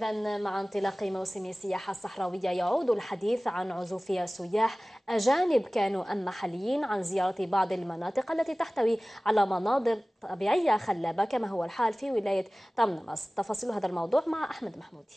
إذا مع انطلاق موسم السياحة الصحراوية يعود الحديث عن عزوف سياح أجانب كانوا أم محليين عن زيارة بعض المناطق التي تحتوي على مناظر طبيعية خلابة كما هو الحال في ولاية طمنمس. تفاصيل هذا الموضوع مع أحمد محمودي.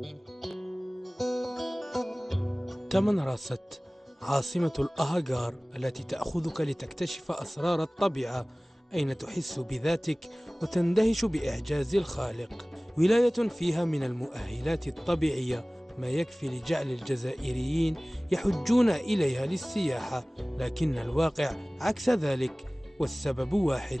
تمنراست عاصمة الأهاجار التي تأخذك لتكتشف أسرار الطبيعة أين تحس بذاتك وتندهش بإعجاز الخالق؟ ولاية فيها من المؤهلات الطبيعية ما يكفي لجعل الجزائريين يحجون إليها للسياحة لكن الواقع عكس ذلك والسبب واحد.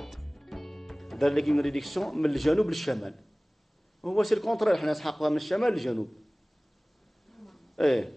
دار لك une réduction من الجنوب للشمال. هو c'est le contraire حنا نسحقوها من الشمال للجنوب. إيه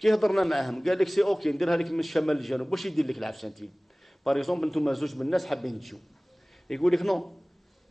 كي هضرنا معاهم قال لك c'est OK نديرها لك من الشمال للجنوب واش يدير لك العفسانتين باغ اكزومبل نتوما زوج من الناس حابين تجيو يقول لك نو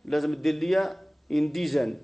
لازم دير ليا ان ديزان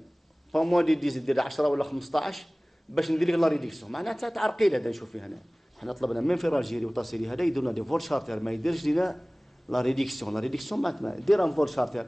با موا دي ديزان دير 10 ولا 15 باش ندير لك لا ريديكسيون معناتها تعرقيل هذا نشوف فيه هنا حنا طلبنا من في الجيري وطاسيري هذا يديروا لنا دي فول شارتر ما يديرش لنا لا ريديكسيون لا ريديكسيون ما دير ان فول شارتر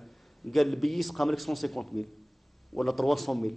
قال البيس قام لك 150 ولا 300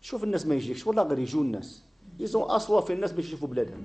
شوف الناس ما يجيكش ولا غير يجوا الناس يزون اصوا في الناس باش يشوفوا بلادهم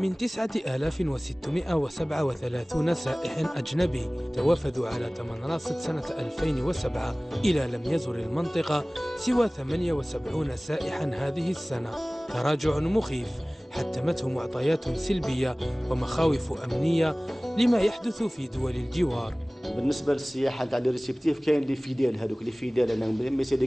من 9637 سائح أجنبي توافدوا على تمنراست سنة 2007 إلى لم يزر المنطقة سوى 78 سائحا هذه السنة تراجع مخيف حتمته معطيات سلبية ومخاوف أمنية لما يحدث في دول الجوار بالنسبة للسياحة تاع les réceptifs كاين les fidèles هذوك les fidèles mais c'est des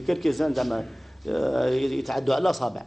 quelques-uns زعما آه، يتعدوا على الاصابع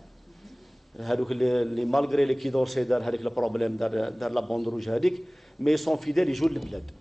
هذوك اللي, اللي malgré le Quai d'Orsay دار هذيك ال problème دار دار la bande rouge هذيك mais sont fidèles يجوا للبلاد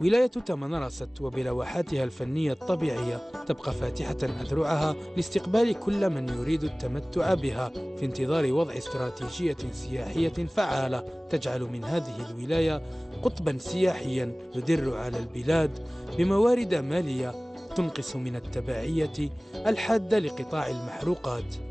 ولاية تمنرست وبلوحاتها الفنية الطبيعية تبقى فاتحة أذرعها لاستقبال كل من يريد التمتع بها في انتظار وضع استراتيجية سياحية فعالة تجعل من هذه الولاية قطبا سياحيا يدر على البلاد بموارد مالية تنقص من التبعية الحادة لقطاع المحروقات.